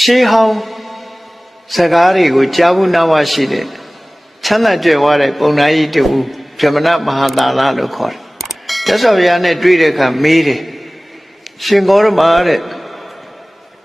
ရှေးဟောင်းစကားတွေကိုကြားဘူးနာဝရှိတဲ့ချမ်းသာကြွယ်ဝတဲ့ပုံနာကြီးတူဗြဟ္မဏမဟာတာလလို့ခေါ်တယ်။မြတ်စွာဘုရားနဲ့တွေ့တဲ့အခါမေးတယ်။ရှင်ဂေါရမတဲ့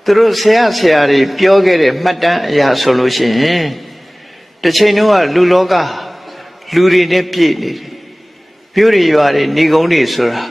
သူတို့ဆရာဆရာတွေပြောခဲ့တဲ့မှတ်တမ်းအရာဆိုလို့ရှိရင်တစ်ချိန်တုန်းကလူလောကလူတွေနဲ့ပြည့်နေတယ်။မြို့တွေရွာတွေဏီကုန်းတွေဆိုတာ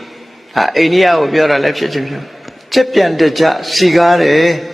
အာအိန္ဒိယကိုပြောတာလည်းဖြစ်ချင်းဖြစ်။ချက်ပြန်တကြစီကားတယ်။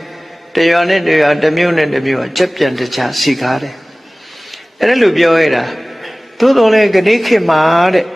တရွာနဲ့တရွာတစ်မြို့နဲ့တစ်မြို့ကချက်ပြန်တကြစီကားတယ်။အဲ့ဒါလိုပြောရတာသို့တော်လည်းဂတိခေတ်မှာတဲ့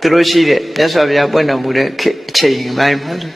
သူတို့ရှိတဲ့မြတ်စွာဘုရားပွင့်တော်မူတဲ့ခေတ်အချိန်ပိုင်းမှာလေ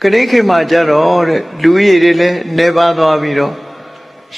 ဂတိခေတ်မှာကြတော့တဲ့လူရည်တွေလည်းနေပါသွားပြီးတော့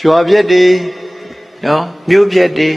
ရွာပြက်တွေနော်မြို့ပြက်တွေ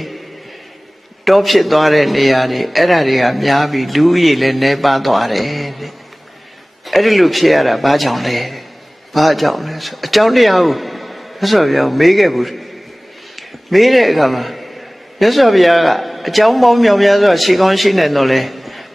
တောဖြစ်သွားတဲ့နေရာတွေအဲ့ဒါတွေကများပြီးလူရည်လည်းနေပါသွားတယ်တဲ့အဲ့ဒီလိုဖြစ်ရတာဘာကြောင့်လဲ ဘာကြောင့်လဲဆိုအကြောင်းတရားကိုမြတ်စွာဘုရားမေးခဲ့ဘူးမေးတဲ့အခါမှာမြတ်စွာဘုရားကအကြောင်းပေါင်းမြောင်များစွာရှိကောင်းရှိနေတော့လေ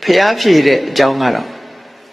ဖျားဖြေတဲ့အကြောင်းကတော့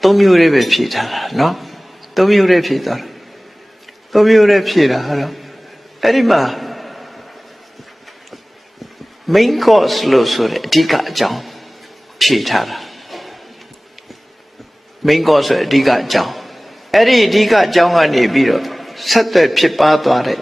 သုံးမျိုးလေးပဲဖြေထားတာเนาะသုံးမျိုးလေးဖြေသွားတာသုံးမျိုးလေးဖြေတာဟာတော့အဲ့ဒီမှာ main course လို့ဆိုတဲ့အဓိကအကြောင်းဖြေထားတာ main course ဆိုတဲ့အဓိကအကြောင်း အဲ့ဒီအဓိကအကြောင်းကနေပြီးတော့ဆက်သွယ်ဖြစ်ပါသွားတဲ့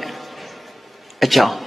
အကြောင်း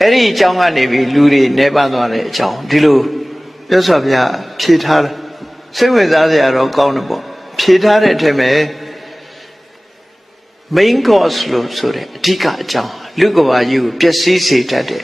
အဲ့ဒီအကြောင်းကနေပြီးလူတွေနေပါသွားတဲ့အကြောင်းဒီလိုမြတ်စွာဘုရားဖြေထားတာစိတ်ဝင်စားစရာတော့ကောင်းတယ်ပေါ့ဖြေထားတဲ့အထက်မှာ main course လို့ဆိုတဲ့အဓိကအကြောင်းလူကဘာကြီးကိုပျက်စီးစေတတ်တဲ့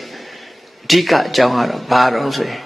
အဓိကအကြောင်းကတော့ဘာတော့ဆိုရင်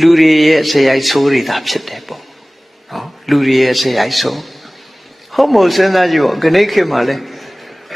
လူတွေရဲ့ဇယိုက်ဆိုးတွေသာဖြစ်တယ်ပေါ့နော်လူတွေရဲ့ဇယိုက်ဆိုး ဟုတ်မို့စဉ်းစားကြည့်ပေါ့ခဏိခေတ်မှာလဲ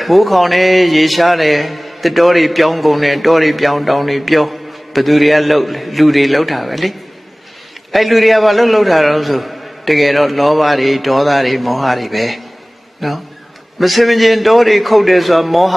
ဘိုးခေါင်နေရေရှားတယ်တတော်တွေပြောင်းကုန်တယ်တောတွေပြောင်းတောင်းတွေပြောဘသူတွေကလှုပ်လဲလူတွေလှုပ်တာပဲလေအဲ့လူတွေကဘာလို့လှုပ်တာတော့ဆိုတကယ်တော့လောဘတွေဒေါသတွေမောဟတွေပဲနော်မစင်မကျင်တောတွေခုတ်တယ်ဆိုတာမောဟ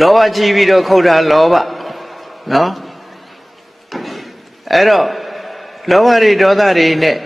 လောဘကြီးပြီးတော့ခုတ်တာလောဘနော်အဲ့တော့လောဘတွေဒေါသတွေနဲ့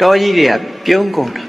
တောကြီးတွေကပြုံးကုန်တာ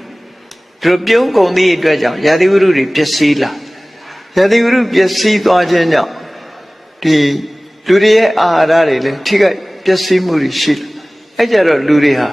သူတို့ပြုံးကုန်သည့်အတွက်ကြောင့်ယာတိဝုရုတွေပျက်စီးလာယာတိဝုရုပျက်စီးသွားခြင်းကြောင့်ဒီလူတွေရဲ့အာဟာရတွေလည်းထိခိုက်ပျက်စီးမှုတွေရှိလာအဲ့ကြတော့လူတွေဟာ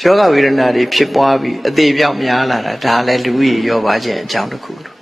ယောဂဝေဒနာတွေဖြစ်ပွားပြီးအသေးပြောက်များလာတာဒါလည်းလူကြီးရောပါခြင်းအကြောင်းတစ်ခုလို့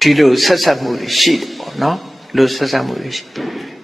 ဒီလိုဆက်ဆက်မှုတွေရှိတယ်ပေါ့နော်လူဆက်ဆက်မှုတွေရှိ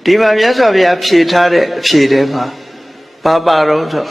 ဒီမှာမြတ်စွာဘုရားဖြေထားတဲ့အဖြေထဲမှာဘာပါတော့ဆို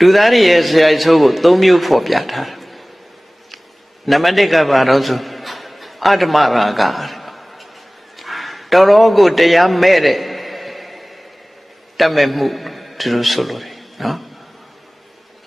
လူသားတွေရဲ့ဆရာဆိုးကို၃မျိုးဖော်ပြထားတာ နံပါတ်၁ကဘာတော့ဆိုအတ္တမရာဂတော်တော်ကိုတရားမဲ့တဲ့တတ်မဲ့မှုဒီလိုဆိုလို့တယ်နော်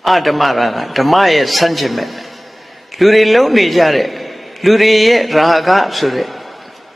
အဓမ္မရာဂဓမ္မရဲ့ဆန့်ကျင်မဲ့လူတွေလုံနေကြတဲ့လူတွေရဲ့ရာဂဆိုတဲ့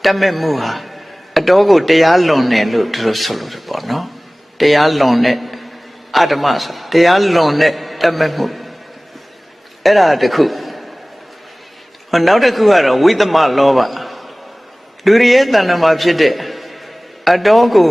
တတ်မဲ့မှုဟာအတော်ကိုတရားလွန်တယ်လို့သူတို့ဆိုလို့တယ်ပေါ့နော်တရားလွန်တဲ့အဓမ္မဆိုတရားလွန်တဲ့တတ်မဲ့မှုအဲ့ဒါတခု ဟောနောက်တစ်ခုကတော့ဝိသမလောဘလူတွေရဲ့တဏ္ဍမှာဖြစ်တဲ့အတော်ကို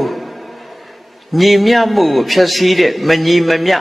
ညီမျှမှုကိုဖျက်ဆီးတဲ့မညီမမျှ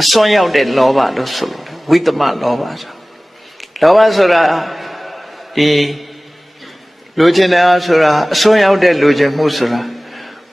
အစွမ်းရောက်တဲ့လောဘလို့ဆိုလို့ဝိသမလောဘဆိုလောဘဆိုတာဒီလိုချင်တာဆိုတာအစွမ်းရောက်တဲ့လိုချင်မှုဆိုတာ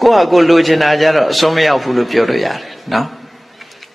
ကိုယ့်ဟာကိုယ်လိုချင်တာကြတော့အစွမ်းမရောက်ဘူးလို့ပြောလို့ရတယ်နော်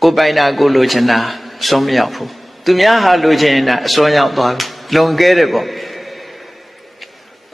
ကိုယ်ပိုင်တာကိုယ်လိုချင်တာအစွမ်းမရောက်ဘူး သူများဟာလိုချင်တာအစွမ်းရောက်သွားပြီလွန်ကဲတယ်ပေါ့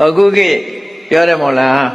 အခုကိပြောတယ်မို့လား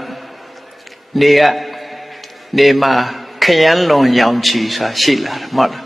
နေကနေမှာခရမ်းလွန်ရောင်ချီဆိုတာရှိလာတယ်မဟုတ်လား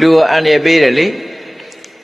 လူကိုအန္တရာယ်ပေးတယ်လေ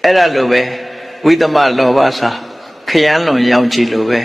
အဲ့ဒါလိုပဲဝိသမလောဘစာခရမ်းလွန်ရောင်ချီလိုပဲ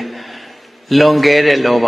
လွန်ကဲတဲ့လောဘ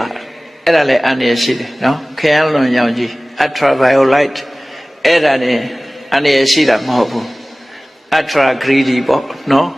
အဲ့ဒါလည်းအန္တရာယ်ရှိတယ်နော်ခရမ်းလွန်ရောင်ချီ ultraviolet အဲ့ဒါနဲ့အန္တရာယ်ရှိတာမဟုတ်ဘူး ultra greedy ပေါ့နော်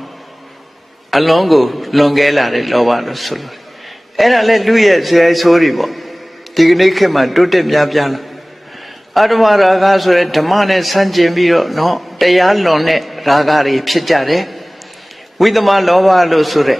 အလုံးကိုလွန်ကဲလာတဲ့လောဘလို့ဆိုလို့အဲ့ဒါလည်းလူရဲ့ဇေယျဆိုးတွေပေါ့ဒီကနေ့ခေတ်မှာတိုးတက်များပြားလာအတ္တမရာဂဆိုတဲ့ဓမ္မနဲ့ဆန့်ကျင်ပြီးတော့နော်တရားလွန်တဲ့ရာဂတွေဖြစ်ကြတယ်ဝိသမလောဘလို့ဆိုတဲ့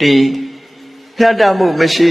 ဒီပြတ်တမှုမရှိ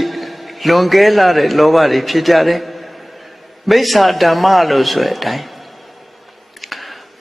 လွန်ကဲလာတဲ့လောဘတွေဖြစ်ကြတယ်မိစ္ဆာဓမ္မလို့ဆိုတဲ့အတိုင်း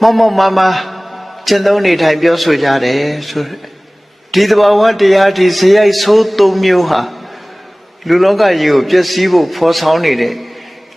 မမမမ ကျင့်သုံးနေထိုင်ပြောဆိုကြတယ်ဆိုတဲ့ဒီတဘာဝတရားဒီဇေယိုက်ဆိုးသုံးမျိုးဟာလူလောကကြီးကိုပျက်စီးဖို့ဖော်ဆောင်နေတဲ့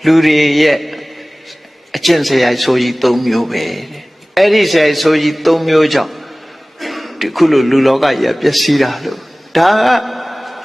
လူတွေရဲ့အကျင့်ဇေယိုက်ဆိုးကြီးသုံးမျိုးပဲတဲ့အဲ့ဒီဇေယိုက်ဆိုးကြီးသုံးမျိုးကြောင့်ဒီခုလိုလူလောကကြီးကပျက်စီးတာလို့ဒါက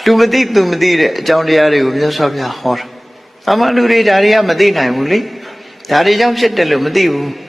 လူမသိသူမသိတဲ့အကြောင်းတရားတွေကိုမြတ်စွာဘုရားဟောတာ။အမှန်လူတွေဒါတွေကမသိနိုင်ဘူးလေ။ဒါတွေကြောင့်ဖြစ်တယ်လို့မသိဘူး။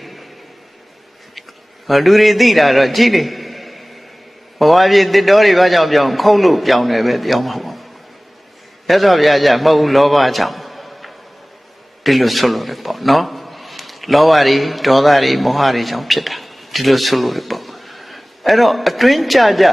ဟောလူတွေသိတာတော့ကြည့်လေ။ဘဝပြည်တစ်တော်တွေဘာကြောင့်ပြောင်းခုတ်လို့ပြောင်းတယ်ပဲပြောင်းမှာပေါ့။မြတ်စွာဘုရားကြမဟုတ်ဘူးလောဘကြောင့်ဒီလိုဆွလို့တယ်ပေါ့နော်။လောဘတွေဒေါသတွေမောဟတွေကြောင့်ဖြစ်တာဒီလိုဆွလို့တယ်ပေါ့။အဲ့တော့အတွင်းကြကြ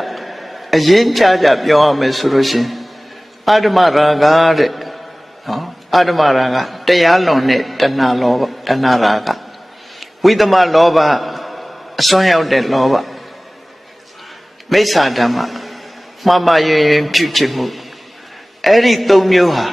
အရင်ကြကြပြောရမယ်ဆိုလို့ရှိရင်အာဓမရာဂတဲ့နော်အာဓမရာဂတရားလွန်တဲ့တဏှာလောဘတဏှာရာဂဝိသမလောဘ အစွန်းရောက်တဲ့လောဘမိစ္ဆာဓမ္မမှားမှားယွင်ယွင်ပြုချင်မှုအဲ့ဒီ၃မျိုးဟာ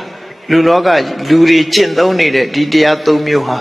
လူလောကလူတွေကျင့်သုံးနေတဲ့ဒီတရား၃မျိုးဟာ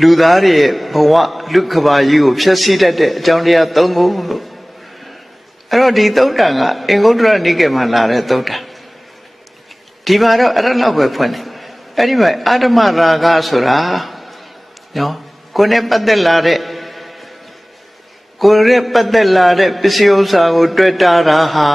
လူသားတွေရဲ့ဘဝလူကဘာကြီးကိုဖျက်ဆီးတတ်တဲ့အကြောင်းတရား၃ခုလို့အဲ့တော့ဒီသုတ်တန်ကအင်္ဂုတ္တရနိကေမှာလာတဲ့သုတ်တန်ဒီမှာတော့အဲ့ဒါလောက်ပဲဖွင့်တယ်အဲ့ဒီမှာအာဓမရာဂဆိုတာနော်ကိုယ်နဲ့ပတ်သက်လာတဲ့ ကိုယ်နဲ့ပတ်သက်လာတဲ့ပစ္စည်းဥစ္စာကို တွေ့တာတာဟာ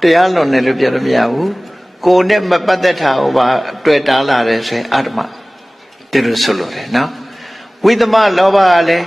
တရားလွန်တယ်လို့ပြောလို့မရဘူးကိုယ်နဲ့မပတ်သက်တာကိုပါတွေ့တာလာတယ်ဆိုရင်အာဓမဒီလိုဆိုလို့တယ်နော်ဝိသမလောဘကလည်း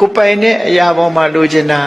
ကိုယ်ပိုင်တဲ့အရာပေါ်မှာလိုချင်တာ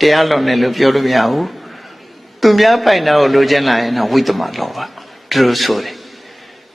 တရားလွန်တယ်လို့ပြောလို့မရဘူးသူများပိုင်တာကိုလိုချင်လာရင်တော့ဝိသမလောဘဒီလိုဆိုတယ်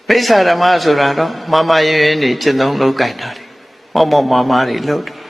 ပိဿာဓမ္မဆိုတာတော့မမယွင်ယွင်နေကျင့်သုံးလုပ်ကင်တာတယ်မောမောမာမာတွေလုပ်တယ်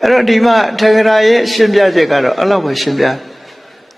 အဲ့တော့ဒီမှာထေရရဲ့ရှင်းပြချက်ကတော့အဲ့လောက်ပဲရှင်းပြ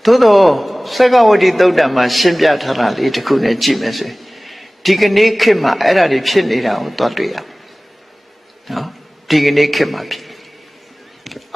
သို့တော့သက္ကဝတိသုတ်တံမှာရှင်းပြထားတာလေးတစ်ခုနဲ့ကြည့်မယ်ဆိုရင်ဒီကနေ့ခေတ်မှာအဲ့ဒါတွေဖြစ်နေတာကိုသွားတွေ့ရနော်ဒီကနေ့ခေတ်မှာဖြစ်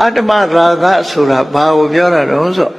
အတ္တမရာဂဆိုတာဘာကိုပြောတာတော့ဆို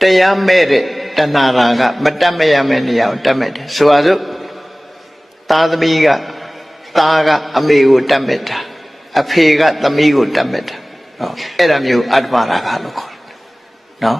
တရားမဲ့တဲ့တဏှာရာဂမတတ်မရမယ့်နေရာကိုတတ်မဲ့တယ်ဆိုပါစို့သားသမီးကသားကအမေကိုတတ်မဲ့တာ အဖေကသမီးကိုတတ်မဲ့တာဟောအဲ့ဒါမျိုးအတ္တမရာဂလို့ခေါ်တယ်နော်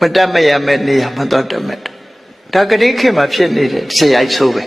မတတ်မရမယ့်နေရာမတော်တတ်မဲ့တာဒါကတိခေတ်မှာဖြစ်နေတဲ့ဆရာကြီးဆိုပဲ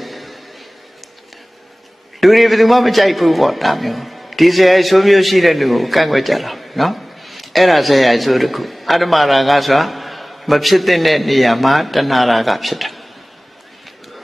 လူတွေဘယ်သူမှမကြိုက်ဘူးပေါ့ဒါမျိုးဒီဆရာကြီးဆိုမျိုးရှိတဲ့လူကိုကန့်ကွက်ကြတာနော်အဲ့ဒါဆရာကြီးဆိုတခုအတ္တမရာဂဆိုတာမဖြစ်တဲ့နေရာမှာတဏှာရာဂဖြစ်တာ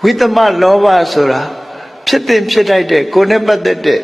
ဝိသမလောဘဆိုတာဖြစ်တဲ့ဖြစ်တတ်တဲ့ကိုယ်နဲ့ပတ်သက်တဲ့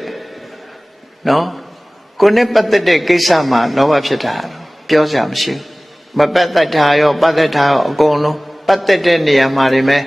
နော်ကိုယ်နဲ့ပတ်သက်တဲ့ကိစ္စမှာလောဘဖြစ်တာပြောစရာမရှိဘူးမပတ်သက်တာရောပတ်သက်တာရောအကုန်လုံးပတ်သက်တဲ့နေရာမှာတွေမဲ့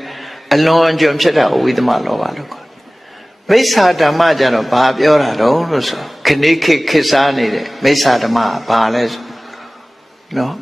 အလွန်အကျွံဖြစ်တာဝိသမလောဘလို့ခေါ်တယ်မိစ္ဆာဓမ္မကြတော့ဘာပြောတာတော့လို့ဆိုခဏိခေခေစားနေတဲ့မိစ္ဆာဓမ္မဘာလဲဆိုနော်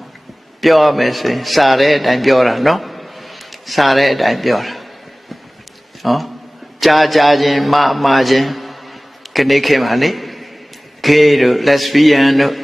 ပြောရမယ်ဆိုရင်စာတဲ့အတိုင်းပြောတာနော်စာတဲ့အတိုင်းပြောတာနော်ကြာကြာချင်းမအမှားချင်းခဏိခေမှာလေ ခေတို့ lesbian တို့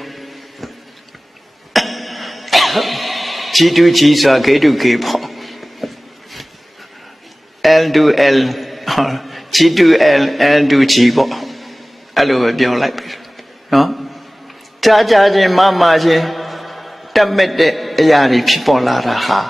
G2G ဆိုတာ K to K ပေါ့ L to L G to L L to G ပေါ့အဲ့လိုပဲပြောလိုက်ပြီနော်ကြာကြာချင်းမမချင်းတက်မဲ့တဲ့အရာတွေဖြစ်ပေါ်လာတာဟာ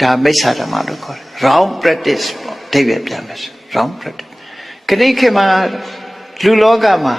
ဒါမိစ္ဆာဓမ္မလို့ခေါ်တယ် wrong practice ပေါ့အဓိပ္ပာယ်ပြန်မယ်ဆို wrong practice ခဏိခေတ်မှာလူလောကမှာ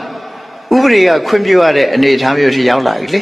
ဥပဒေကခွင့်ပြုရတဲ့အနေအထားမျိုးထိရောက်လာပြီလေ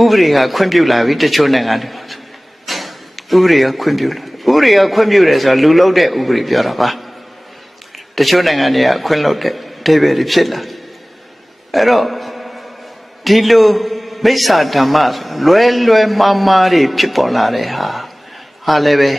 ဥပဒေကခွင့်ပြုလာပြီတချို့နိုင်ငံတွေဥပဒေကခွင့်ပြုလာဥပဒေကခွင့်ပြုတယ်ဆိုတာလူလုံးတဲ့ဥပဒေပြောတာပါတချို့နိုင်ငံတွေကခွင့်လုပ်တဲ့အဓိပ္ပာယ်တွေဖြစ်လာအဲ့တော့ဒီလိုမိစ္ဆာဓမ္မဆိုလွဲလွဲမှားမှားတွေဖြစ်ပေါ်လာတဲ့ဟာဟာလည်းပဲ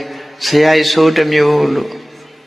ဇေယိုက်ဆိုးတစ်မျိုးလို့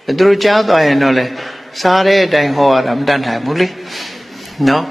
သူတို့ကြားသွားရင်တော့လေ စားတဲ့အတိုင်းဟောရတာမတတ်နိုင်ဘူးလေနော်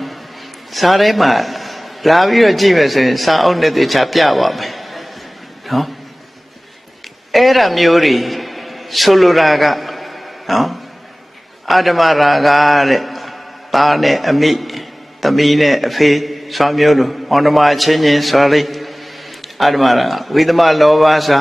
စားထဲမှာလာပြီးတော့ကြည့်မယ်ဆိုရင်စာအုပ်နဲ့တေချာပြပါမယ်နော်အဲ့ဒါမျိုးတွေဆိုလိုတာကနော်အာဓမရာဂတဲ့သားနဲ့အမိသမီးနဲ့အဖေဆွာမျိုးလိုမောင်နှမချင်းချင်းဆွာလေးအာဓမရာဂဝိသမလောဘစာ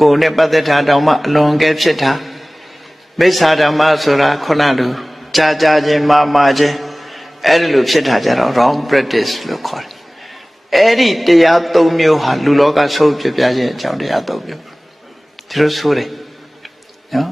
ကိုယ်နဲ့ပတ်သက်တာတောင်မှအလွန်ကဲဖြစ်တာ မိစ္ဆာဓမ္မဆိုတာခုနလိုကြာကြာချင်းမာမာချင်းအဲ့ဒီလိုဖြစ်တာကြတော့ wrong practice လို့ခေါ်တယ်အဲ့ဒီတရား၃မျိုးဟာလူလောကဆိုးပြပြခြင်းအကြောင်းတရား၃မျိုးဒီလိုဆိုတယ်နော်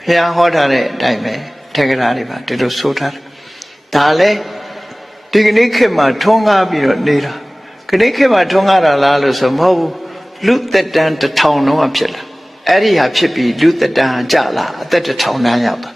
ဖះဟောထားတဲ့အတိုင်းပဲထေကရာတွေပါဒီလိုဆိုထားတယ်ဒါလည်းဒီကနေ့ခေတ်မှာထွန်းကားပြီးတော့နေတာခဏခေတ်မှာထွန်းကားတာလားလို့ဆိုမဟုတ်ဘူးလူသက်တမ်းတစ်ထောင်လုံးကဖြစ်လာ အဲ့ဒီဟာဖြစ်ပြီးလူသက်တမ်းကြလာအသက်တစ်ထောင်တန်းရောက်တာ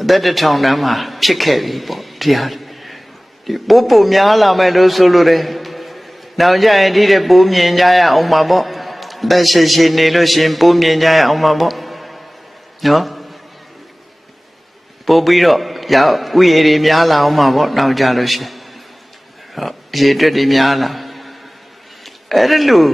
အသက်တစ်ထောင်တန်းမှာဖြစ်ခဲ့ပြီပေါ့ဒီဟာဒီပိုးပိုများလာမယ်လို့ဆိုလိုတယ်နောက်ကြရင်ဒီတဲ့ပိုးမြင်ကြရအောင်ပါပေါ့အသက်ရှိရှိနေလို့ရှရင်ပိုးမြင်ကြရအောင်ပါပေါ့နော်ပို့ပြီးတော့ရောက်ဥယျာဉ်တွေများလာအောင်မှာပေါ့နောက်ကြလို့ရှရင်တော့ရေတွက်တွေများလာအဲ့ဒါလို့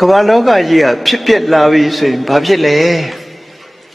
ကမ္ဘာလောကကြီးကဖြစ်ပျက်လာပြီဆိုရင်ဘာဖြစ်လဲ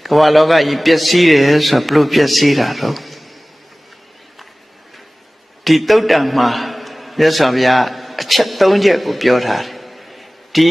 ကမ္ဘာလောကကြီးပျက်စီးတယ်ဆိုတော့ဘလို့ပျက်စီးတာတော့ဒီတုတ်တံမှာမြတ်စွာဘုရားအချက်၃ချက်ကိုပြောထားတယ်ဒီ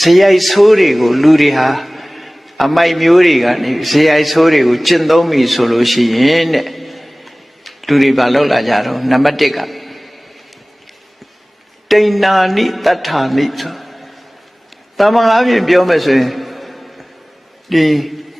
ဇယိုက်ဆိုးတွေကိုလူတွေဟာအမိုက်မျိုးတွေကနေဇေယိုက်ဆိုးတွေကိုကျင့်သုံးပြီဆိုလို့ရှိရင်တဲ့လူတွေဘာလုပ်လာကြတော့နံပါတ်1ကတိဏ္ဏာနိတတ္ထာနိဆို တမန်အားဖြင့်ပြောမယ်ဆိုရင်ဒီ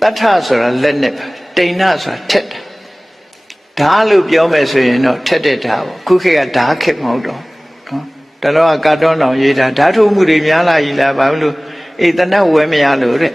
တတ္ထဆိုတာလက်နဲ့ပါတိဏ္ဏဆိုတာထက်တာဓာလို့ပြောမယ်ဆိုရင်တော့ထက်တဲ့ဓာပေါ့ခုခေတ်ကဓာခက်မဟုတ်တော့နော်တလောကကာတွန်းတော်ရေးတာဓာထုမှုတွေများလာကြီးလားဘာလို့အေးတနတ်ဝဲမရလို့တဲ့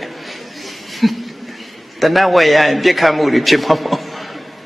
တဏှတ်ဝက်ရရင်ပြစ်ခတ်မှုတွေဖြစ်မှာပေါ့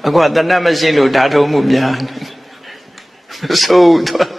အခုကတဏှတ်မရှိလို့ဓာထုံမှုများနေဆိုးသွား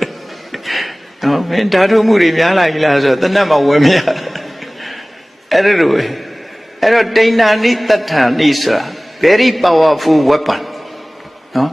နော်မင်းဓာထုံမှုတွေများလာပြီလားဆိုတော့တဏှတ်မဝယ်မရအဲ့ဒါလိုပဲအဲ့တော့တိဏ္ဍာနိတတ္ထာနိဆိုတာ very powerful weapon နော်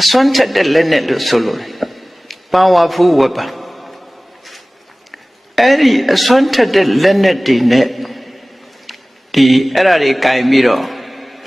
အစွမ်းထက်တဲ့လက်နဲ့လို့ဆိုလို့ powerful weapon အဲ့ဒီအစွမ်းထက်တဲ့လက်နဲ့တွေနဲ့ဒီအဲ့ဒါတွေကင်ပြီးတော့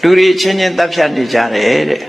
လူတွေချင်းချင်းတပ်ဖြတ်နေကြတယ်တဲ့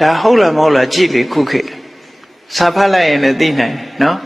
ဒါဟုတ်လားမဟုတ်လားကြည့်လေခုခေတ်စာဖတ်လိုက်ရင်လည်းသိနိုင်တယ်နော်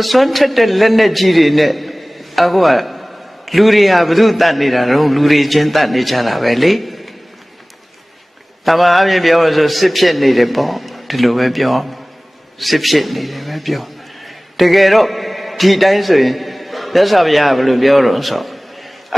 အစွမ်းထက်တဲ့လက်နဲ့ကြီးတွေနဲ့အခုကလူတွေဟာဘု து တတ်နေတာတော့လူတွေချင်းတတ်နေကြတာပဲလေတမန်အပြင်ပြောလို့ဆိုစစ်ဖြစ်နေတယ်ပေါ့ဒီလိုပဲပြောစစ်ဖြစ်နေတယ်ပဲပြောတကယ်တော့ဒီတိုင်းဆိုရင်မြတ်စွာဘုရားကဘယ်လိုပြောတော့ဆို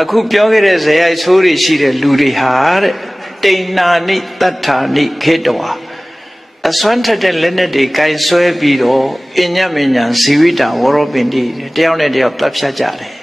အခုပြောခဲ့တဲ့ဇေယိုက်ဆိုးတွေရှိတဲ့လူတွေဟာတဲ့တိဏ္ဏာနိတတ္ထာနိခေတဝါ အစွမ်းထက်တဲ့လက်နဲ့တွေကင်ဆွဲပြီးတော့အညမညာဇီဝိတဝရောပင်တိတယောက်နဲ့တယောက်တပ်ဖြတ်ကြတယ်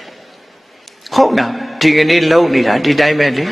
ဟုတ်လားဒီကနေ့လုံနေတာဒီတိုင်းပဲလေ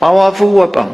powerful weapon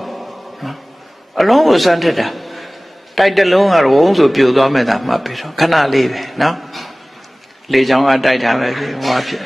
အလုံးကိုစွမ်းထက်တာတိုက်တလုံးကတော့ဝုန်းဆိုပြိုသွားမယ်သာမှတ်ပြီးတော့ခဏလေးပဲနော်လေချောင်းကတိုက်တာပဲဖြစ်ဟောဖြစ်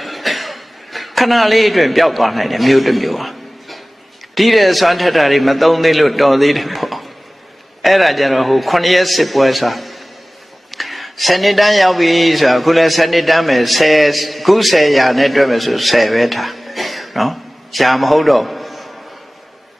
ခဏလေးအတွင်းပျောက်သွားနိုင်တယ်မျိုးတစ်မျိုးဟာဒီတဲ့စွမ်းထက်တာတွေမသုံးသေးလို့တော်သေးတယ်ပေါ့ အဲ့ဒါကြတော့ဟို9ရက်စစ်ပွဲဆိုဆယ်နှစ်တန်းရောက်ပြီဆိုတာခုလဲဆယ်နှစ်တန်းမယ်10ခု10ရာနဲ့တွက်မယ်ဆို10ပဲထားနော်ရာမဟုတ်တော့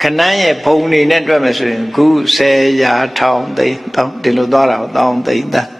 ခဏရဲ့ဘုံနေနဲ့တွက်မယ်ဆိုရင်ခု10ရာထောင်သိန်းတောင်းဒီလိုသွားတာတောင်းသိန်းတန်း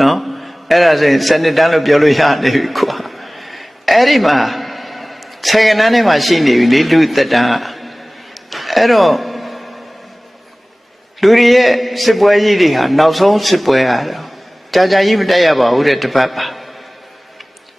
နော်အဲ့ဒါဆိုရင်ဆယ်နှစ်တန်းလို့ပြောလို့ရနေပြီကွာအဲ့ဒီမှာဆယ်ကနန်းထဲမှာရှိနေပြီလေလူတက်တန်းအဲ့တော့ လူတွေရဲ့စစ်ပွဲကြီးတွေဟာနောက်ဆုံးစစ်ပွဲရတော့ကြာကြာကြီးမတက်ရပါဘူးတဲ့တပတ်ပါ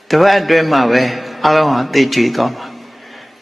တပတ်အတွင်းမှာပဲအလုံးဟာသိကြွေသွားမှာ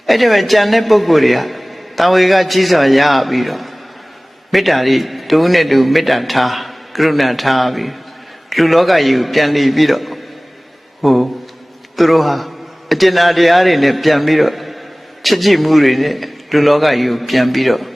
အဲ့ဒီမှာကြံတဲ့ပုဂ္ဂိုလ်တွေကတာဝေကကြီးစွာရပြီးတော့မေတ္တာတွေတူနဲ့တူမေတ္တာထားကရုဏာထားပြီးလူလောကကြီးကိုပြန်လီပြီးတော့ဟိုသူတို့ဟာအကျဉ်းတရားတွေနဲ့ပြန်ပြီးတော့ချစ်ကြည်မှုတွေနဲ့လူလောကကြီးကိုပြန်ပြီးတော့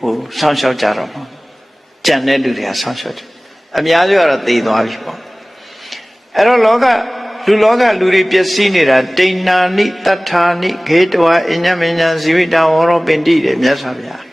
ဟိုဆောင်းလျှောက်ကြတော့မှာကြံတဲ့လူတွေကဆောင်းလျှောက်တယ်အများစုကတော့သိသွားပြီပေါ့အဲ့တော့လောကလူလောကလူတွေပျက်စီးနေတာတိဏ္ဏာနိတတ္ထာနိခေတဝအညမညာဇီဝိတဝရောပင်တိတယ်မြတ်စွာဘုရား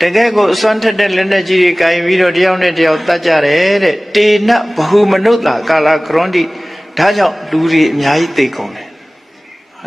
တကယ်ကိုအစွမ်းထက်တဲ့လက်နဲ့ကြီးတွေကင်ပြီးတော့တယောက်နဲ့တယောက်တတ်ကြတယ်တဲ့တေနဘဟုမနုဿာကာလကရွန်တိဒါကြောင့်လူတွေအများကြီးသိကုန်တယ်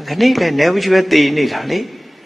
ခဏိလည်းနေဘူးကျွဲသိနေတာလေ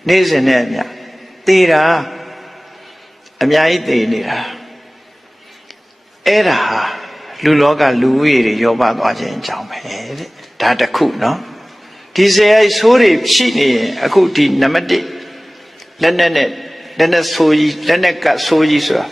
နေ့စဉ်နဲ့အများသိတာ အများကြီးသိနေတာအဲ့ဒါဟာလူလောကလူဦးရေတွေရောပါသွားခြင်းအကြောင်းပဲတဲ့ဒါတခုနော်ဒီဇေယိုက်ဆိုးတွေရှိနေရင်အခုဒီနံပါတ်1လက်နဲ့နဲ့လက်နဲ့ဆိုးကြီးလက်နဲ့ကဆိုးကြီးဆိုတာ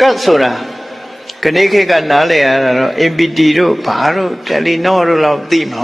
ကတ်ဆိုတာခဏခေတ်ကနားလည်ရတာတော့ MPT တို့ဘာတို့တယ်လီနောတို့လောက်သိမှာ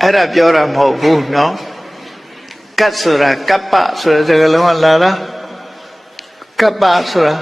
အဲ့ဒါပြောတာမဟုတ်ဘူးเนาะ ကတ်ဆိုတာကပ္ပဆိုတဲ့စကားလုံးကလာတာကပ္ပဆိုတာ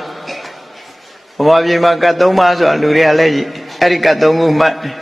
ဘဝပြည်မှာကတ်သုံးပါးဆိုတာလူတွေကလည်းအဲ့ဒီကတ်သုံးခုမှတ်တယ်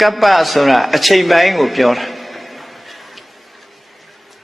ကပ္ပဆိုတာအချိန်ပိုင်းကိုပြောတာ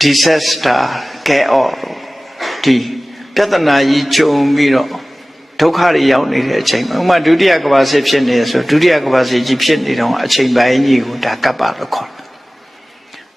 disaster chaos ဒီပြဿနာကြီးကြုံပြီးတော့ဒုက္ခတွေရောက်နေတဲ့အချိန်မှာဥပမာဒုတိယကမ္ဘာစစ်ဖြစ်နေဆိုဒုတိယကမ္ဘာစစ်ကြီးဖြစ်နေတော့အချိန်ပိုင်းကြီးကိုဒါကပ္ပလို့ခေါ်တယ်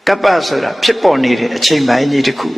ကပ္ပဆိုတာဖြစ်ပေါ်နေတဲ့အချိန်ပိုင်းကြီးတစ်ခု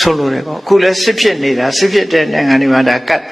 ဆိုလိုတယ်ပေါ့အခုလည်းစစ်ဖြစ်နေတာစစ်ဖြစ်တဲ့နိုင်ငံတွေမှာဒါကတ်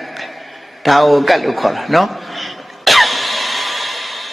ဒါကိုကတ်လို့ခေါ်တာနော်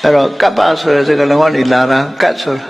အဲ့တော့ကပ္ပဆိုတဲ့စကားလုံးကနေလာတာကတ်ဆိုတာ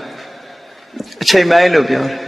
အချိန်ပိုင်းလို့ပြောတယ်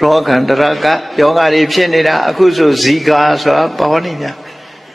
ရောဂန္တရကယောဂါတွေဖြစ်နေတာအခုဆိုဇီကာဆိုတာပေါ်နေကြ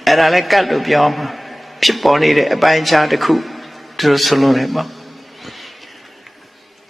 အဲ့ဒါလည်းကတ်လို့ပြောမှာဖြစ်ပေါ်နေတဲ့အပိုင်းခြားတစ်ခုသူတို့ဆိုလို့တယ်ပေါ့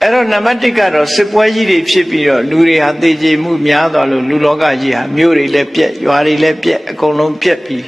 အဲ့တော့နံပါတ်1ကတော့စစ်ပွဲကြီးတွေဖြစ်ပြီးတော့လူတွေဟာသေကြေမှုများသွားလို့လူလောကကြီးဟာမြို့တွေလည်းပြက်ရွာတွေလည်းပြက်အကုန်လုံးပြက်ပြီး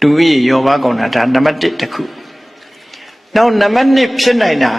ဒူကြီးရောပါကုန်တာဒါနံပါတ်1တစ်ခုနောက်နံပါတ်2ဖြစ်နိုင်တာ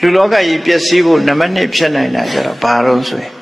လူလောကကြီးပျက်စီးဖို့နံပါတ်2ဖြစ်နိုင်တာကျတော့ဘာလို့ဆိုရင်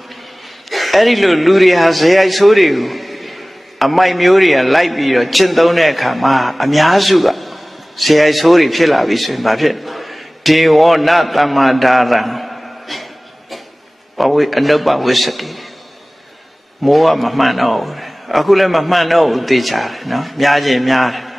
အဲ့ဒီလိုလူတွေဟာဇေယိုက်ဆိုးတွေကိုအမိုက်မျိုးတွေကလိုက်ပြီးတော့ကျင့်သုံးတဲ့အခါမှာအများစုကဇေယိုက်ဆိုးတွေဖြစ်လာပြီဆိုရင်ဘာဖြစ် ဒေဝနတမ္မာဒါရံပဝိအနုပဝိသတိမိုးကမမှန်တော့ဘူးတဲ့အခုလည်းမမှန်တော့ဘူးသိချတယ်နော်များခြင်းများတယ်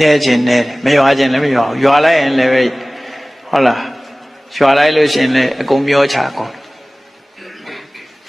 နဲခြင်းနဲတယ်မရွာခြင်းလည်းမရွာဘူးရွာလိုက်ရင်လည်းဟုတ်လားရွာလိုက်လို့ရှိရင်လည်းအကုန်မျောချကုန်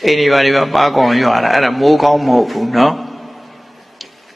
အိမ်ဒီပါဒီပါပါကောင်ရွာတာအဲ့ဒါမိုးကောင်းမဟုတ်ဘူးနော်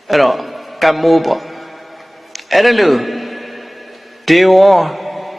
အဲ့တော့ကမိုးပေါ့အဲ့ဒါလို့ဒေဝ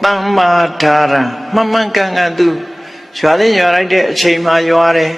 တမ္မာဒါရမမှန်ကန်ကန်သူရွာသိရွာလိုက်တဲ့အချိန်မှရွာတယ်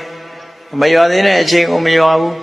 မရွာသေးတဲ့အချိန်ကိုမရွာဘူး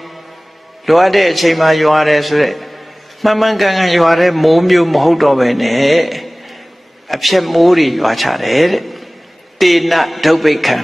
လိုအပ်တဲ့အချိန်မှရွာတယ်ဆိုရက်မှန်မှန်ကန်ကန်ရွာတဲ့မိုးမျိုးမဟုတ်တော့ပဲနဲ့အဖြစ်မိုးတွေရွာချတယ်တဲ့တေနဒုဗ္ဗိခံ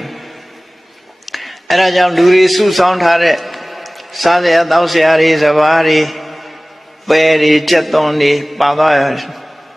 အဲ့ဒါကြောင့်လူတွေစုဆောင်းထားတဲ့စားစရာတောက်စရာတွေစဘာတွေပဲတွေကြက်သွန်တွေပါသွားရ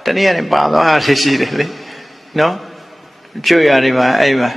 တနည်းအားဖြင့်ပါသွားတာရှိတယ်လေနော်ကျွရတွေပါအဲ့မှာ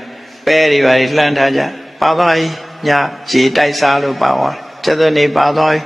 ပဲတွေပါလှမ်းထားကြပါသွားပြီညရေတိုက်စားလို့ပါသွားကြက်သွန်တွေပါသွားပြီ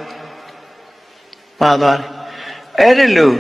ပါသွားတယ်အဲ့ဒီလို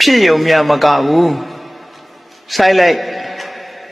ဖြစ်ယုံမြမကဘူးစိုက်လိုက်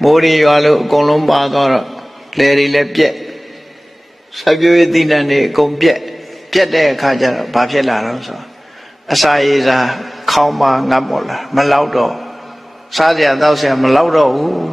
မိုးရီရွာလို့အကုန်လုံးပါသွားတော့လယ်တွေလည်းပြက်စိုက်ပျိုးရေးသီးနှံတွေအကုန်ပြက်ပြက်တဲ့အခါကျတော့ဘာဖြစ်လာတော့ဆို အစာရည်စာခေါင်းပါငတ်ပေါ်လာမလောက်တော့စားစရာတောက်စရာမလောက်တော့ဘူး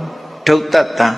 ဒုတ်တတံ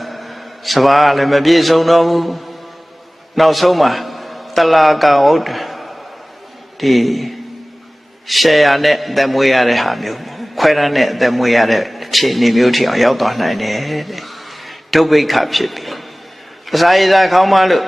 စဘာလည်းမပြည့်စုံတော့ဘူးနောက်ဆုံးမှာတလာကဝုတ်ဒီရှယ်ယာနဲ့အသက်မွေးရတဲ့ဟာမျိုးခွဲရနဲ့အသက်မွေးရတဲ့အခြေအနေမျိုးထိအောင်ရောက်သွားနိုင်တယ်တဲ့ဒုဗိခဖြစ်ပြီအစာရည်စာခေါင်းမလို့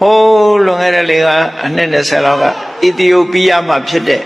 ဟိုးလွန်ခဲ့တဲ့လေကအနှစ်20လောက်ကဣသီယိုပီးယားမှာဖြစ်တဲ့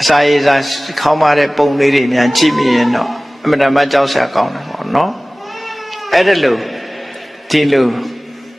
အစာရည်စာခေါင်းမတဲ့ပုံလေးတွေများကြည့်မိရင်တော့အမှန်တမ်းကြောက်စရာကောင်းတယ်ပေါ့နော်အဲ့ဒါလို့ဒီလို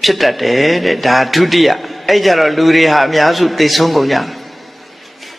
ဖြစ်တတ်တယ်တဲ့ဒါဒုတိယအဲ့ကြတော့လူတွေဟာအများစုသိဆုံးကုန်ကြတယ်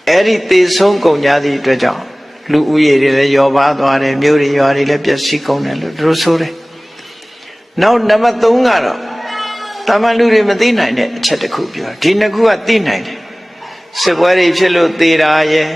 အဲ့ဒီသိဆုံးကုန်ကြသည့်အတွက်ကြောင့်လူဦးရေတွေလည်းယောပါသွားတယ်မြို့တွေရွာတွေလည်းပျက်စီးကုန်တယ်လို့သူတို့ဆိုတယ်နောက်နံပါတ်3ကတော့ တာမန်လူတွေမသိနိုင်တဲ့အချက်တစ်ခုပြောဒီနှစ်ခုကသိနိုင်တယ်စစ်ပွဲတွေဖြစ်လို့သေတာရဲ့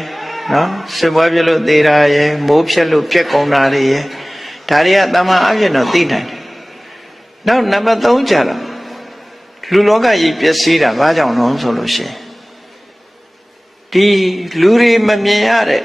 နော်စစ်ပွဲဖြစ်လို့သေတာရဲ့မိုးဖြစ်လို့ပြက်ကုန်တာတွေရဲ့ဒါတွေကတာမန်အဖြစ်တော့သိနိုင်တယ်နောက်နံပါတ်3ကျတော့လူလောကကြီးပျက်စီးတာဘာကြောင့်လဲဆိုလို့ရှိရင်ဒီလူတွေမမြင်ရတဲ့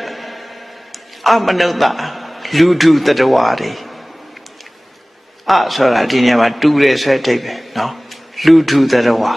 အမနုဿလူထုတတဝါတွေအဆိုတာဒီနေရာမှာတူတယ်ဆိုတဲ့အဓိပ္ပာယ်နော် လူထုတရဝါ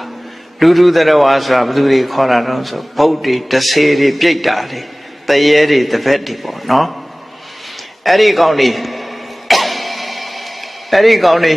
လူထုတရဝါဆိုတာဘယ်သူတွေခေါ်တာတော့ဆိုဗုဒ္ဓတွေတဆေတွေပြိတ္တာတွေတရေတွေတပက်တွေပေါ့နော်အဲ့ဒီကောင်းနေအဲ့ဒီကောင်းနေ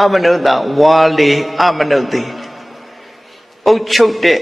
အမနုဿဝါလေအမနုတိအုတ်ချုပ်တဲ့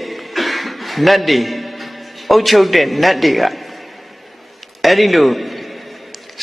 နတ်တွေအုတ်ချုပ်တဲ့နတ်တွေကအဲ့ဒီလို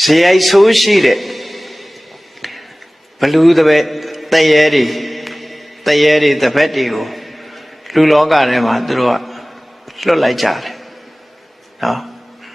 ဇေယိုက်ဆိုးရှိတဲ့ဘလူးတပက်တရေတွေ ရေတွေတပည့်တွေကိုလူလောကထဲမှာသူတို့ကလွတ်လိုက်ကြတယ်နော်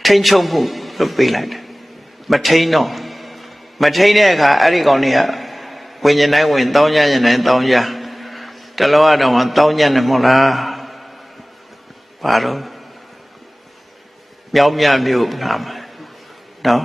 ထိန်ချုပ်မှုလွတ်ပေးလိုက်တယ်မထိန်တော့မထိန်တဲ့အခါအဲ့ဒီကောင်တွေကဝิญဉ်တိုင်းဝင်တောင်းကြရင်တိုင်းတောင်းကြတလောကတော့မှတောင်းကြတယ်မဟုတ်လားဘာတော့မြောက်မြမျိုးနာမှာနော်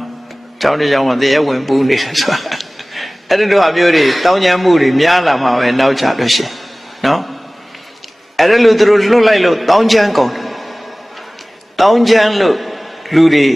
ကျောင်းတစ်ကျောင်းမှာတရေဝင်ပူးနေတယ်ဆိုတာ အဲ့ဒီလိုအမျိုးတွေတောင်းကြမှုတွေများလာမှာပဲနောက်ချလို့ရှိရင်နော်အဲ့ဒါလို့သူတို့လွတ်လိုက်လို့တောင်းချမ်းကုန်တယ်တောင်းချမ်းလို့လူတွေ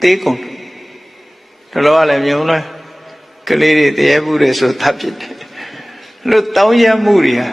သေးကုန်တယ်တလောကလည်းမြုံလားကလေးတွေတရေဘူးတွေဆိုသတ်ဖြစ်တယ်လို့တောင်းချမ်းမှုတွေဟာ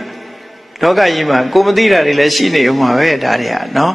လောကကြီးမှာကိုမသိတာတွေလည်းရှိနေဦးမှာပဲဒါတွေဟာနော်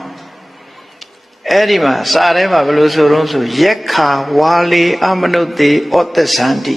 အဲ့ဒီမှာစာထဲမှာဘယ်လိုဆိုတော့ဆိုရက်ခါဝါလီအမနုတေဩတ္တသန္တိ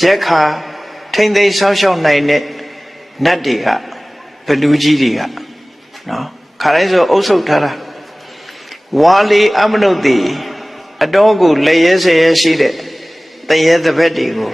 ရက်ခါထိမ့်သိမ်းဆောင်းရှောက်နိုင်တဲ့နတ်တွေကဘလူကြီးတွေကနော်ခါတိုင်းဆိုအုပ်ဆုပ်ထားတာဝါလီအမနုတေအတော်ကိုလက်ရဲဆဲရဲရှိတဲ့တရေတပည့်တွေကို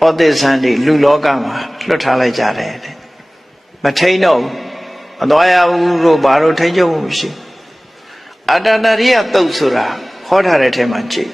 ဩတ္တသန္တိလူလောကမှာလွတ်ထားလိုက်ကြတယ်တဲ့မထိန်တော့ဘူးမသွားရဘူးလို့ဘာလို့ထိန်ချုပ်မှုမရှိဘူးအတ္တနာရိယတုတ်ဆိုတာဟောထားတဲ့ထဲမှာကြည့်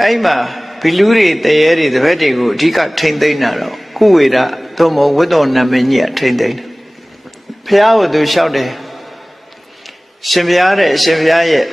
အဲ့မှာ ဘီလူတွေတရေတွေတပည့်တွေကိုအဓိကထိန်သိမ်းတာတော့ကုဝေဒသို့မဟုတ်ဝိတ္တောနာမည်ကြီးကထိန်သိမ်းတယ်ဖះဝသူလျှောက်တယ်ရှင်ဘုရားတဲ့အရှင်ဘုရားရဲ့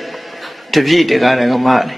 တပည့်တကားဓမ္မတွေ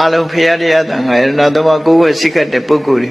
အလုံးဖះတရားတန်ခါရဏသမကိုယ်ဝဲစိတ်ကတဲ့ပုဂ္ဂိုလ်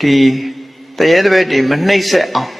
တွေဒီတရေတပည့်တွေမနှိမ့်ဆက်အောင်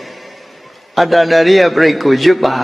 အတ္တနာရိယပြိတ်ကိုရွတ်ပါ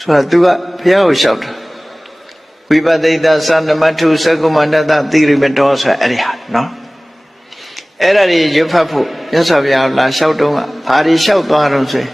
ဆိုတာသူကဘုရားကိုလျှောက်တာဝိ ပဿိတသန္နမထုသကုမန္တတသီရိမတောဆိုအဲ့ဒီဟာနော်အဲ့ဒါတွေရွတ်ဖတ်ဖို့မြတ်စွာဘုရားလာလျှောက်တော့ကဘာတွေလျှောက်သွားတော့ဆိုရင်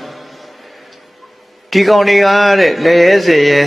ဒီကောင်တွေကတဲ့လေရဲစေရဲ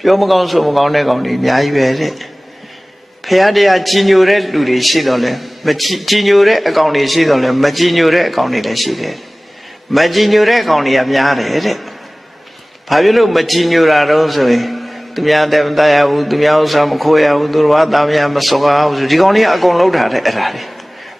ပြောမကောင်းဆိုမကောင်းတဲ့ကောင်တွေအများကြီးပဲတဲ့ဖះတရားကြီးညိုတဲ့လူတွေရှိတော့လဲမကြီးညိုတဲ့အကောင်တွေရှိတော့လဲမကြီးညိုတဲ့အကောင်တွေလည်းရှိတယ်မကြီးညိုတဲ့အကောင်တွေကများတယ်တဲ့ဘာဖြစ်လို့မကြီးညိုတာတော့ဆိုရင် သူများတဲ့မတရားဘူးသူများဥစ္စာမခိုးရဘူးသူတော်ဘာသားများမစောကားဘူးဆိုဒီကောင်တွေကအကုန်လောက်တာတဲ့အဲ့ဒါတွေ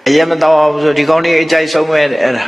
အရင်မတော်ဘူးဆိုဒီကောင်တွေအကြိုက်ဆုံးပဲတဲ့အဲ့ဒါ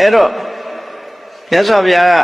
အဲ့တော့မြတ်စွာဘုရားက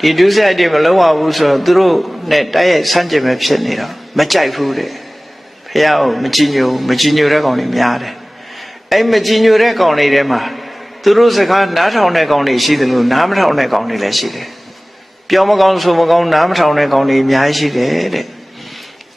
ဒီဒုစရိုက်တွေမလုံးဝဘူးဆိုတော့သူတို့နဲ့တိုက်ရိုက်ဆန့်ကျင်ပဲဖြစ်နေတော့မကြိုက်ဘူးတဲ့ဖះကိုမကြည်ညိုမကြည်ညိုတဲ့ကောင်တွေများတယ်အဲ့မကြည်ညိုတဲ့ကောင်တွေထဲမှာသူတို့စကားနားထောင်တဲ့ကောင်တွေရှိတယ်လို့နားမထောင်တဲ့ကောင်တွေလည်းရှိတယ် ပြောမကောင်းဆိုမကောင်းနားမထောင်တဲ့ကောင်တွေအများကြီးရှိတယ်တဲ့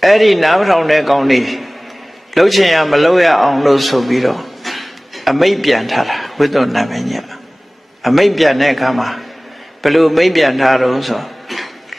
အဲ့ဒီနားမထောင်တဲ့ကောင်တွေလှုပ်ချင်ရမလှုပ်ရအောင်လို့ဆိုပြီးတော့အမိတ်ပြန်ထားတာဝိတ္တနာမည်ညအမိတ်ပြန်တဲ့အခါမှာဘယ်လိုအမိတ်ပြန်ထားတော့ဆို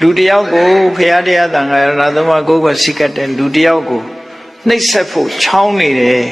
လူတယောက်ကိုဖရာတရားတန်ခါရဏသမကိုယ်ကစိကတ်တဲ့လူတယောက်ကိုနှိပ်ဆက်ဖို့ချောင်းနေတယ်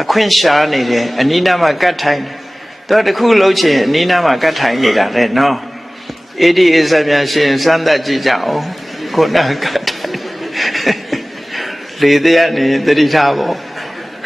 အခွင့်ရှားနေတယ်အနိနာမှာကတ်ထိုင်တယ်သူကတခုလှုပ်ချင်အနိနာမှာကတ်ထိုင်နေတာလေနော် အေဒီအစပြန်ရှင်စမ်းသပ်ကြည့်ကြအောင်ခုနကတ်ထိုင်လေတဲ့ကနေတတိထားပေါ့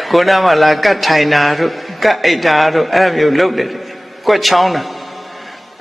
ခုနမှလာကတ်ထိုင်တာတို့ကတ်အိတ်တာတို့အဲ့လိုမျိုးလုပ်တယ်ကွက်ချောင်းတာ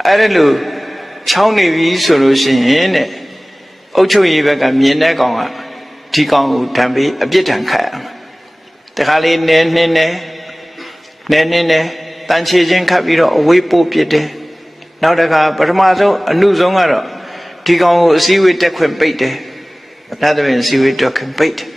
အဲ့ဒါလို့ချောင်းနေပြီဆိုလို့ရှိရင်တဲ့အုတ်ချုပ်ရေးဘက်ကမြင်တဲ့ကောင်ကဒီကောင်ကိုဓာန်ပေးအပြစ်ဒဏ်ခတ်ရမှာတခါလေးနဲနှင်းနဲနဲနှင်းနဲတန်ချေချင်းခတ်ပြီးတော့အဝေးပို့ပြစ်တယ် နောက်တစ်ခါပထမဆုံးအနုဆုံးကတော့ဒီကောင်ကိုအစည်းအဝေးတက်ခွင့်ပိတ်တယ်ဒါသဖြင့်အစည်းအဝေးတက်ခွင့်ပိတ်တယ်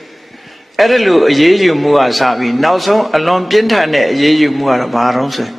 အဲ့ဒါလို့အရေးယူမှုကစပြီးနောက်ဆုံးအလွန်ပြင်းထန်တဲ့အရေးယူမှုကတော့ဘာတော့ဆို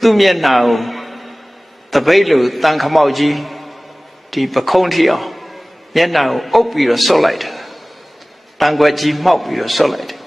သူ့မျက်နှာကိုတပိတ်လိုတန်ခမောက်ကြီးဒီပခုံးထီအောင်မျက်နှာကိုအုပ်ပြီးတော့ဆွတ်လိုက်တာတန်ခွက်ကြီးမှောက်ပြီးတော့ဆွတ်လိုက်တယ်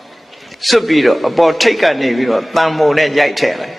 ဆွတ်ပြီးတော့အပေါ်ထိတ်ကနေပြီးတော့တန်မုံနဲ့ရိုက်ထည့်လိုက်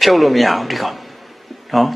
ဖြုတ်လို့မရအောင်ဒီကောင် နော်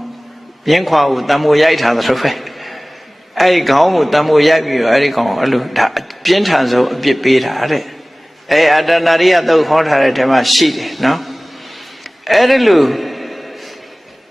မြင်းခွာကိုတန်မိုရိုက်ထားသလိုပဲအဲ့ဒီခေါင်းကိုတန်မိုရိုက်ပြီးတော့အဲ့ဒီကောင်အဲ့လိုဒါပြင်းထန်ဆုံးအပြစ်ပေးတာတဲ့အဲ့အတ္တနာရိယသုတ်ခေါ်ထားတဲ့ထဲမှာရှိတယ်နော်အဲ့ဒီလို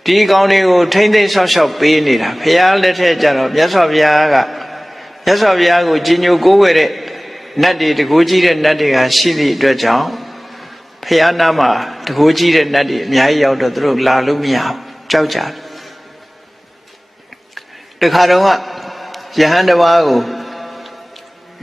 ဒီကောင်တွေကိုထိမ့်သိမ့်ဆောက်ရှောက်ပေးနေတာဘုရားလက်ထက်ကျတော့မြတ်စွာဘုရားကမြတ်စွာဘုရားကိုကြီးညိုကိုးဝယ်တဲ့နတ်တွေတကူကြီးတဲ့နတ်တွေကရှိသည့်အတွက်ကြောင့်ဘုရားနာမှာတကူကြီးတဲ့နတ်တွေအများကြီးရောက်တော့သူတို့လာလို့မရဘူး ကြောက်ကြတယ်တခါတော့ကယဟန်တစ်ပါးကို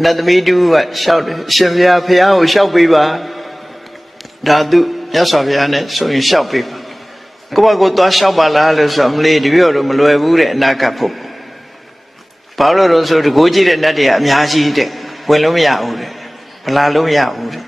နတ်သမီးတူကလျှောက်တယ်အရှင်ဘုရားဘုရားကိုလျှောက်ပေးပါဒါသူမြတ်စွာဘုရားနဲ့ဆိုရင်လျှောက်ပေးပါကိုယ့်ဘကိုသွားလျှောက်ပါလားလို့ဆိုတော့မလေးတပည့်တော်မလွယ်ဘူးတဲ့အနာကဖို့ဘာလို့လဲဆိုတကိုးကြည့်တဲ့နတ်တွေကအများကြီးတဲ့ဝင်လို့မရဘူးတဲ့မလာလို့မရဘူးတဲ့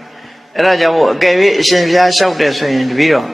အဲ့ဒါကြောင့်မို့အကယ်၍အရှင်ဘုရားလျှောက်တယ်ဆိုရင်တပည့်တော်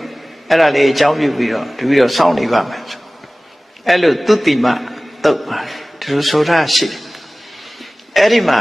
အဲ့ဒါလေးအကြောင်းပြုပြီးတော့တပည့်တော်စောင့်နေပါမယ်ဆိုအဲ့လိုသူတိမတုတ်ပါတယ်ဒီလိုဆိုတာရှိတယ်အဲ့ဒီမှာ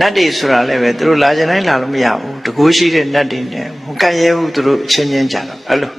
နတ်တွေဆိုတာလည်းပဲသူတို့လာကြတိုင်းလာလို့မရဘူးတကိုးရှိတဲ့နတ်တွေနဲ့မကတ်ရဲဘူးသူတို့အချင်းချင်းကြတော့အဲ့လို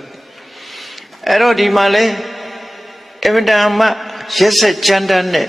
အဲ့တော့ဒီမှာလဲအမတန်မှရက်ဆက်ကြမ်းတမ်းတဲ့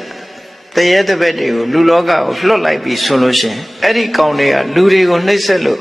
တရေတပည့်တွေကိုလူလောကကိုလွတ်လိုက်ပြီးဆိုလို့ရှိရင်အဲ့ဒီကောင်တွေကလူတွေကိုနှိပ်စက်လို့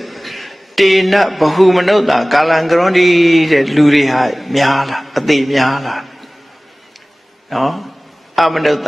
တေနဘဟုမနုဿာကာလံကရွန်ဒီတဲ့လူတွေဟာများလာအသေးများလာနော်အမနုဿ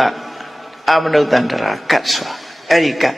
အမနုဿန္တရာကတ်ဆိုတာအဲ့ဒီကတ်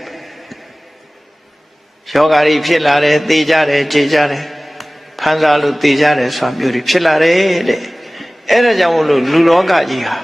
ယောဂါတွေဖြစ်လာတယ်သေကြတယ်ကြေကြတယ်ဖန်စားလို့သေကြတယ်ဆိုတာမျိုးတွေဖြစ်လာတယ်တဲ့အဲ့ဒါကြောင့်မို့လို့လူလောကကြီးဟာ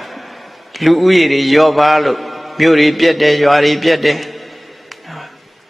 လူဥယျာဉ်တွေရောပါလို့မြို့တွေပြက်တယ်ရွာတွေပြက်တယ်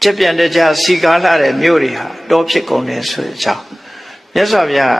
ကျက်ပြန်တဲ့ကြာစီကားလာတဲ့မြို့တွေဟာတောဖြစ်ကုန်တယ်ဆိုတဲ့အကြောင်းမြတ်စွာဘုရား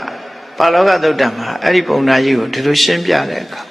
ပါဠောကသုတ်တံမှာအဲ့ဒီပုံနာကြီးကိုဒီလိုရှင်းပြတဲ့အခါ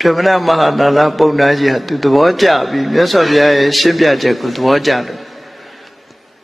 ဓမ္မနမဟာနာလာပုံနာကြီးဟာသူသဘောကျပြီးမြတ်စွာဘုရားရဲ့ရှင်းပြချက်ကိုသဘောကျတယ်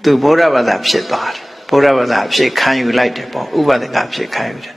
သူဗုဒ္ဓဘာသာဖြစ်သွားတယ်ဗုဒ္ဓဘာသာဖြစ်ခံယူလိုက်တယ်ပေါ့ဥပဒကဖြစ်ခံယူတယ်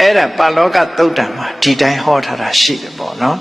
အဲ့ဒါပါဠောကသုတ်တံမှာဒီတိုင်းဟောထားတာရှိတယ်ပေါ့နော်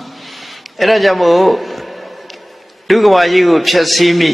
အဲ့ဒါကြောင့်မို့ဒုက္ခဝါကြီးကိုဖြည့်ဆည်းမိ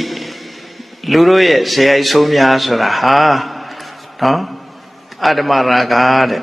လူတို့ရဲ့ဇေယိုက်ဆိုးများဆိုတာဟာနော်အတ္တမရာဂတဲ့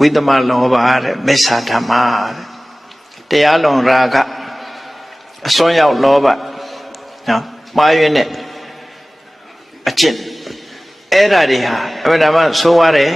ဝိသမလောဘတဲ့မစ္ဆာဓမ္မတဲ့တရားလွန်ရာဂအစွန်းရောက်လောဘနော်မှားယွင်းတဲ့အကျင့်အဲ့ဓာတွေဟာအမှန်တမ်းဆိုးရတယ်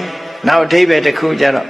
နောက်အထိပ္ပယ်တစ်ခုကြတော့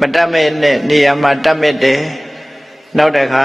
မတတ်မဲ့နဲ့နေရာမှာတတ်မဲ့တယ်နောက်တစ်ခါ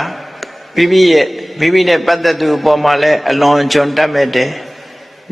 မိမိရဲ့မိမိနဲ့ပတ်သက်သူအပေါ်မှာလည်းအလွန်ကျွံတတ်မဲ့တယ်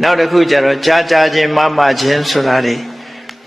နောက်တစ်ခုကျတော့ကြာကြာချင်းမမချင်းဆိုတာတွေ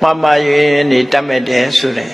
မမယွင်နေတတ်မဲ့တယ်ဆိုတယ်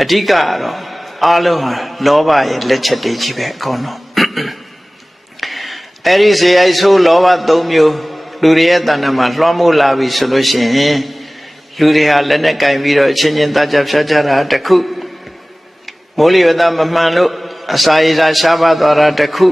အဓိကကတော့အလုံးဟာလောဘရဲ့လက်ချက်တွေကြီးပဲအကုန်လုံးအဲ့ဒီဇေယိုက်ဆိုးလောဘ၃မျိုးလူတွေရဲ့တဏ္ဍာမှာလွှမ်းမိုးလာပြီဆိုလို့ရှိရင်လူတွေဟာလက်နဲ့ကင်ပြီးတော့အချင်းချင်းသားကြဖြတ်ကြတာတစ်ခုမိုးလေဝသမမှန်လို့အစာရည်စာရှားပါသွားတာတစ်ခု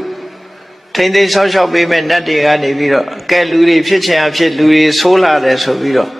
ထိမ့်သိမ်းဆောက်ရှောက်ပေးမဲ့နတ်တွေကနေပြီးတော့ကဲလူတွေဖြစ်ချင်အဖြစ်လူတွေဆိုးလာတယ်ဆိုပြီးတော့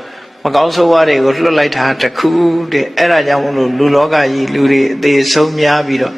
မကောင်းဆိုးဝါးတွေကိုလွတ်လိုက်တာတစ်ခုတဲ့အဲ့ဒါကြောင့်မလို့လူလောကကြီးလူတွေအသေးဆုံးများပြီးတော့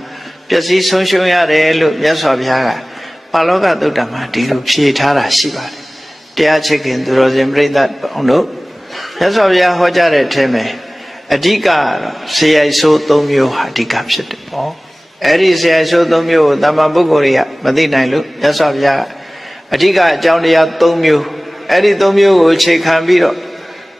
ပျက်စီးဆုံးရှုံးရတယ်လို့မြတ်စွာဘုရားကပါဠောကသုတ်တံမှာဒီလိုဖြေထားတာရှိပါတယ်တရားချစ်ခင်သူတော်စင်ပြိဿအောင်တို့မြတ်စွာဘုရားဟောကြားတဲ့အထက်မှာအဓိကကတော့ဇေယိုက်ဆိုး၃မျိုးဟာအဓိကဖြစ်တယ်ပေါ့ အဲ့ဒီဇေယိုက်ဆိုး၃မျိုးကိုတမ္မာပုဂ္ဂိုလ်တွေကမသိနိုင်လို့မြတ်စွာဘုရားအဓိကအကြောင်းတရား၃မျိုးအဲ့ဒီ၃မျိုးကိုအခြေခံပြီးတော့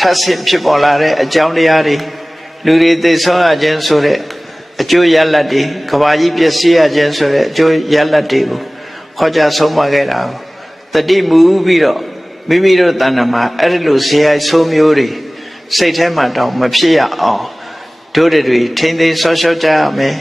ထပ်ဆင့်ဖြစ်ပေါ်လာတဲ့အကြောင်းတရားတွေလူတွေသိဆုံးရခြင်းဆိုတဲ့အကျိုးရလဒ်တွေကဘာကြီးပျက်စီးရခြင်းဆိုတဲ့အကျိုးရလဒ်တွေကိုခေါ်ကြဆုံးမခဲ့တာကိုတတိမူပြီးတော့မိမိတို့တဏ္ဍမှာအဲ့ဒီလိုဇေယိုက်ဆိုးမျိုးတွေစိတ်ထဲမှာတောင်မဖြစ်ရအောင် တို့တွေထိမ့်သိမ်းဆော့ရှော့ကြရမယ်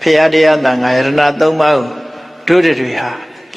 ဖရာတရားတန်ခါယရဏသုံးပါးကိုတို့တွေဟာ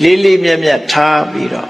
လေးလေးမြတ်မြတ်ထားပြီးတော့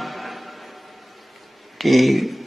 ဒီ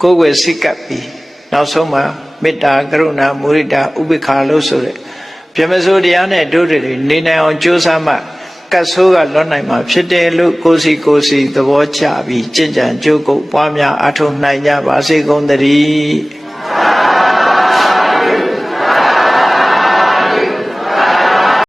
ကိုယ်ွယ်စိတ်ကပ်ပြီးနောက်ဆုံးမှာမေတ္တာကရုဏာမုရိဒာဥပိ္ပခာလို့ဆိုတဲ့ပြမစိုးတရားနဲ့တို့တွေနေနိုင်အောင်ကြိုးစားမှကတ်ဆိုးကလွတ်နိုင်မှာဖြစ်တယ်လို့ကိုစီကိုစီသဘောချပြီးကြင်ကြံကြိုးကုပ်ပွားများအထုံနိုင်ကြပါစေကုန်သတည်း